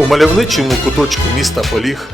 У мальовничому куточку міста Поліг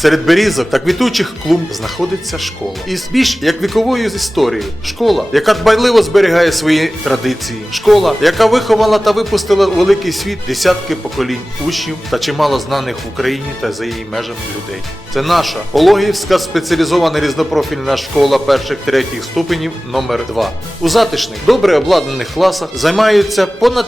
серед берізок та квітучих клумб знаходиться школа. Із більш як віковою історією. Школа, яка дбайливо зберігає свої традиції. Школа, яка виховала та випустила у великий світ десятки поколінь учнів та чимало знаних в Україні та за її межами людей. Це наша Пологівська спеціалізована різнопрофільна школа перших третіх ступенів номер 2 У затишних, добре обладнаних класах займаються понад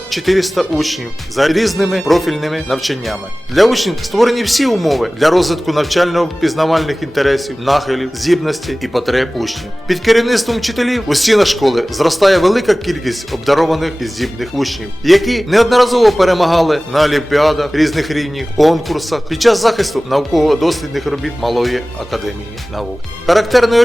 400 учнів за різними профільними навчаннями. Для учнів створені всі умови для розвитку навчально-пізнавальних інтересів, нахилів, здібностей і потреб учнів. Під керівництвом вчителів у стінах школи зростає велика кількість обдарованих і здібних учнів, які неодноразово перемагали на олімпіадах різних рівнів, конкурсах під час захисту науково-дослідних робіт Малої академії наук. Характерною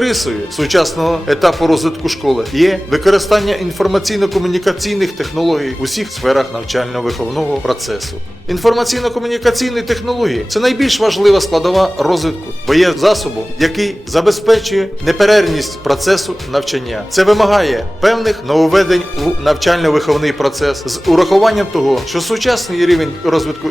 рисою сучасного етапу розвитку школи є використання інформаційно-комунікаційних технологій в усіх сферах навчально-виховного процесу. Інформаційно-комунікаційні технології це найбільш важлива складова розвитку, бо є засобом, який забезпечує неперервність процесу навчання. Це вимагає певних нововведень у навчально-виховний процес з урахуванням того, що сучасний рівень розвитку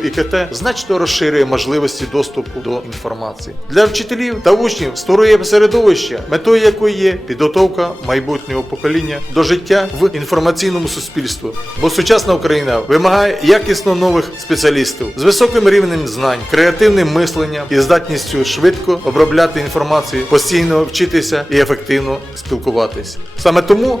ІКТ значно розширює можливості доступу до інформації. Для вчителів та учнів створює середовище, метою якої є підготовка майбутнього покоління до життя в інформаційному суспільстві. Бо сучасна Україна вимагає якісно нових спеціалістів з високим рівнем знань, креативним мисленням і здатністю швидко обробляти інформацію, постійно вчитися і ефективно спілкуватись. Саме тому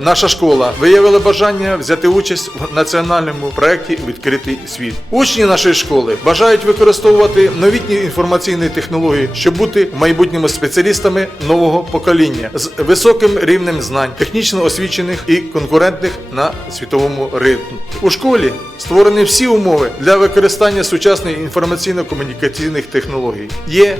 наша школа виявила бажання взяти участь в національному проєкті Відкритий світ. Учні нашої школи бажають використовувати новітні інформаційні технології, щоб бути в майбутньому спеціалістами нового покоління з високим рівнем знань, технічно освічених і конкурентних на світовому ринку. У школі створені всі умови для використання сучасних інформаційно-комунікаційних технологій. Є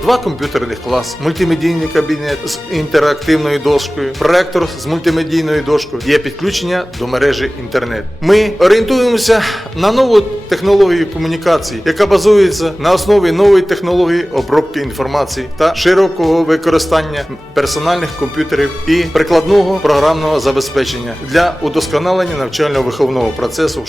два комп'ютерних класи, мультимедійний кабінет з інтерактивною дошкою, проектор з мультимедійною дошкою. Є підключення до мережі інтернет. Ми орієнтуємося на нову технологію комунікації, яка базується на основі нової технології обробки інформації та широкого використання персональних комп'ютерів і прикладного програмного забезпечення для удосконалення навчально-виховного процесу в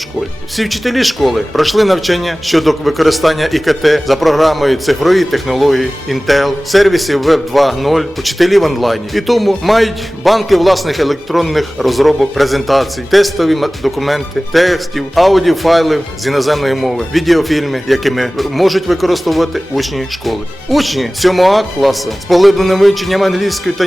школі. Всі вчителі школи пройшли навчання щодо використання ІКТ за програмою цифрові технології Intel, сервісів Web 2.0, учителі в онлайні. І тому мають банки власних електронних розробок, презентацій, тестові документи, текстів, аудіофайлів з іноземної мови, відеофільми, якими можуть використовувати учні школи. Учні 7 А класу з поглибленим вивченням англійської та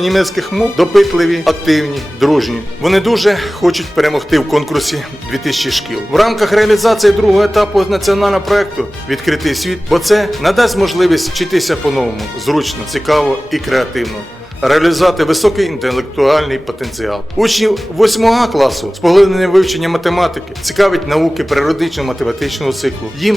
німецьких мов допитливі, активні, дружні. Вони дуже хочуть перемогти в конкурсі 2000 шкіл. В рамках реалізації другого етапу національного проекту Відкритий світ, бо це надасть можливість вчитися по-новому, зручно, цікаво і креативно. Реалізувати високий інтелектуальний потенціал. Учнів 8 А класу з поглибленим вивченням математики цікавить науки природично-математичного циклу. Їм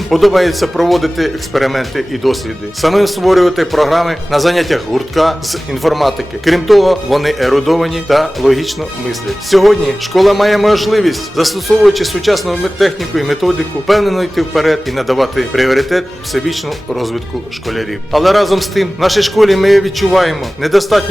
подобається проводити експерименти і досліди, самим створювати програми на заняттях гуртка з інформатики. Крім того, вони ерудовані та логічно мислять. Сьогодні школа має можливість, застосовуючи сучасну техніку і методику, впевнено йти вперед і надавати пріоритет всебічному розвитку школярів. Але разом з тим, в нашій школі ми відчуваємо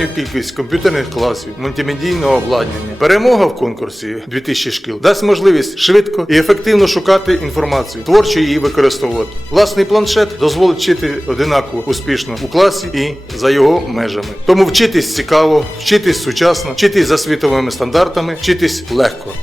недостатню кількість комп'ютерних класів, мультимедійного обладнання. Перемога в конкурсі 2000 шкіл дасть можливість швидко і ефективно шукати інформацію, творчо її використовувати. Власний планшет дозволить вчити одинаково успішно у класі і за його межами. Тому вчитись цікаво, вчитись сучасно, вчитись за світовими стандартами, вчитись легко.